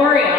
Orion.